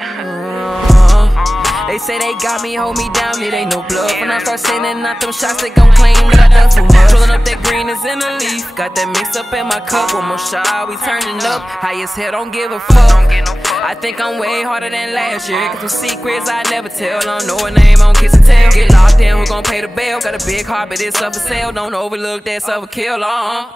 Uh-huh. They say they got me, hold me down, it ain't no bluff. When I start sending out them shots, they gon' claim that I done too much. Pulling up that green is in the leaf, got that mixed up in my cup. One more shot, we turning up. High as hell, don't give a fuck. I think I'm way harder than last year. Cause some secrets I never tell. Don't know a name on kiss and tell. Get locked in, who gon' pay the bail? Got a big heart, but it's up for sale. Don't overlook that suffer kill. Uh,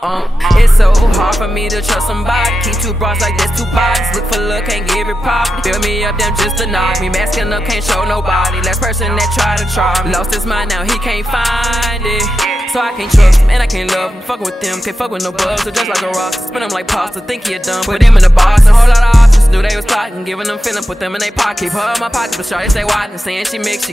uh. It's so hard for me to trust somebody. Keep two bras like there's two bodies. Look for look, can't give it property. Fill me up, them just to knock me. Masking up, can't show nobody. Last person that tried to try me. Lost his mind, now he can't find it. So I can't trust him and I can't love him. Fucking with them, can't fuck with no bugs. So just like a rock, spin him like pasta. Think he a dumb, put him in a box. A whole lot of knew they was plotting. Giving them feeling, put them in their pocket. Keep her in my pocket, but shawty say why? Saying she mixed, she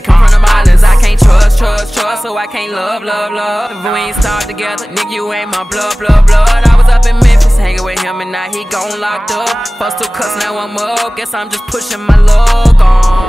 come from the islands. I can't trust, trust, trust, so I can't love, love, love. If we ain't start together, nigga, you ain't my blood, blood, blood. I was up in Memphis, hanging with him, and now he gone locked up. First two cuss, now I'm up. Guess I'm just pushing my luck on.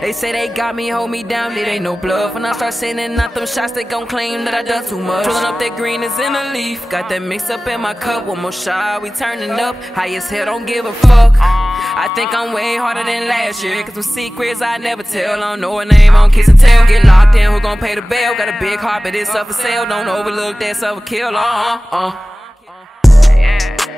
They say they got me, hold me down, it ain't no bluff. When I start sending out them shots, they gon' claim that I done too much. Pulling up that green is in a leaf, got that mix up in my cup. One more shot, we turning up. High as hell, don't give a fuck. I think I'm way harder than last year. Cause some secrets I never tell. I don't know a name on kiss and tell. Get locked in, who gon' pay the bail? Got a big heart, but it's up for sale. Don't overlook that suffer kill. Uh uh uh.